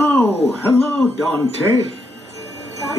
Oh, hello, Dante.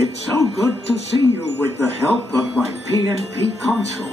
It's so good to see you with the help of my PNP console.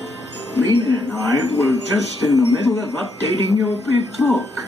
Lena and I were just in the middle of updating your big book.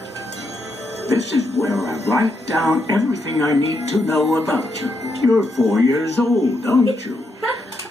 This is where I write down everything I need to know about you. You're four years old, aren't you?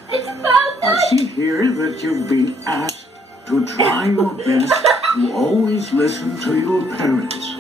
It's about I see here that you've been asked to try your best to always listen to your parents.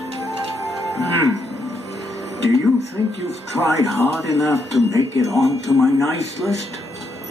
Hmm. Do you think you've tried hard enough to make it onto my nice list?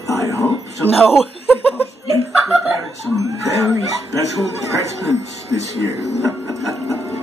I hope so. No. because we've prepared some very special presents this year.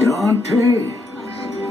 Dante,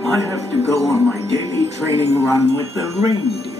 I have to go on my daily training run with the reindeer.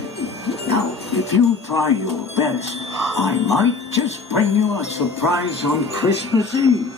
Now, if you try your best, I might just bring you a surprise on Christmas Eve.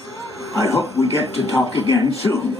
I hope we get to talk again soon.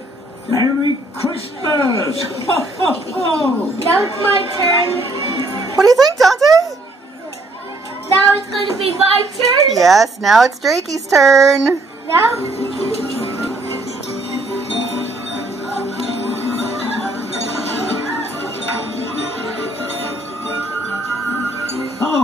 Merry Christmas! Ho, ho, ho! Now it's my turn. What do you think, Dante? Now it's going to be my turn. Yes, now it's Drakey's turn. Now.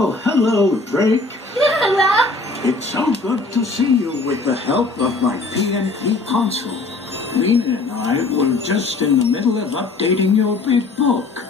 Oh, hello, Drake. Hello. It's so good to see you with the help of my PNP console. Lena and I were just in the middle of updating your big book.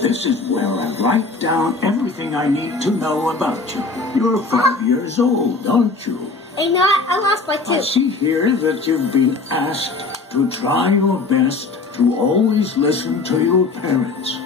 This is where I write down everything I need to know about you. You're five years old, aren't you? I know I lost by I see here that you've been asked to try your best to always listen to your parents.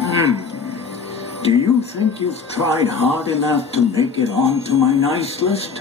Hmm. Do you think you've tried hard enough to make it onto my nice list?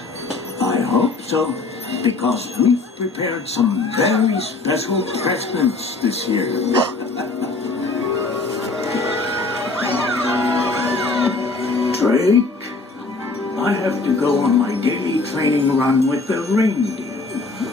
I hope so, because we've prepared some very special presents this year. Drake, I have to go on my daily training run with the reindeer.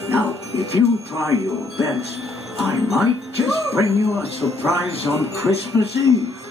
Now, if you try your best, I might just bring you a surprise on Christmas Eve.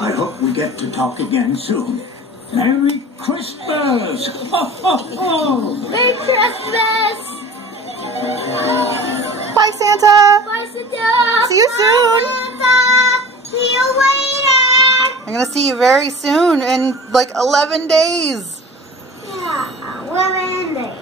I hope we get to talk again soon. Merry Christmas! Ho, ho, ho! Merry Christmas. Bye, Santa. Bye, Santa. See you soon. Santa. See you later. I'm going to see you very soon in like 11 days. Yeah, 11 days.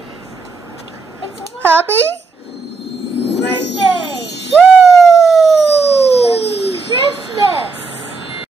It's Happy?